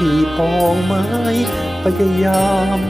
พี่ปองไม้พยายาม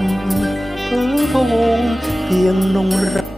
เพ้อพะวงเพียงนงรัก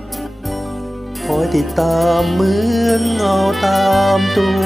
คอยติดตามเหมือนเงาตามตัว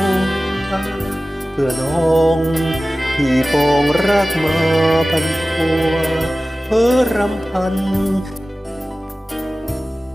เพื่อน้องที่ปองรักมาพันพัวเพ้อรำพัน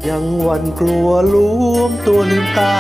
ยังวันกลัวล้วมตัวลืมตา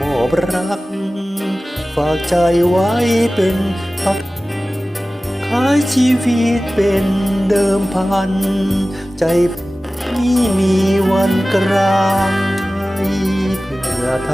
มอบรัก ฝากใจไว้เป็น พักขายชีวิตเป็นเดิมพัน ใจนี้มีวันกลายเพื่อท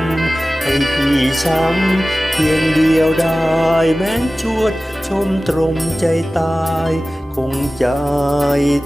ำให้พี่ช้ำเพียงเดียวได้ แม้นชวดชมตรมใจตาย คงใจ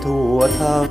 ทั่วทาง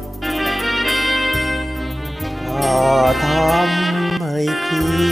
ถ้าทำให้พี่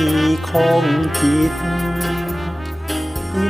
คงจิต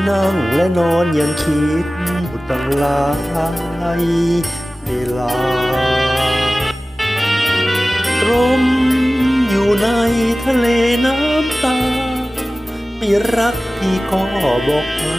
นั่งและนอนยังคิดบุตรตั้งหลายเวลา ตรมอยู่ในทะเลน้ำตา ไม่รักพี่ก็บอกมา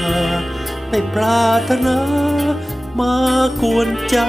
ไม่ปรารถนามากวนเจ้า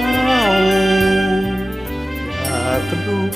อยากรู้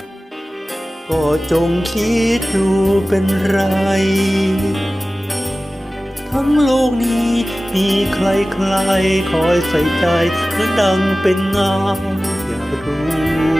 ก็จงคิดดูเป็นไร ทั้งโลกนี้ มีใครใครคอยใส่ใจเหมือนดังเป็นเงาอยากรู้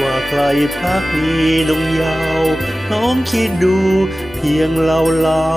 ว่าใครพักนี้นงยาว น้องคิดดู เพียงเราเล่า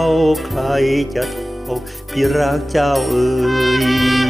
ใครจะเทรพี่รักเจ้าเอ่ย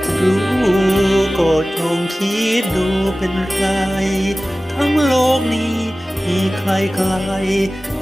ากรู้ก็จงคิดดูเป็นไร ทั้งโลกนี้มีใครใคร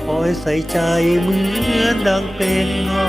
คอยใส่ใจเหมือนดังเป็นเงา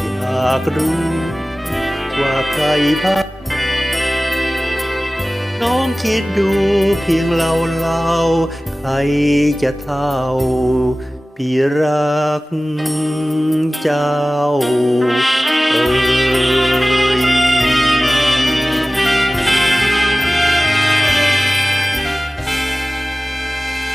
อยากรู้ว่าใครบ้างน้องคิดดูเพียงเราเล่าใครจะเท่าพี่รักเจ้าเออ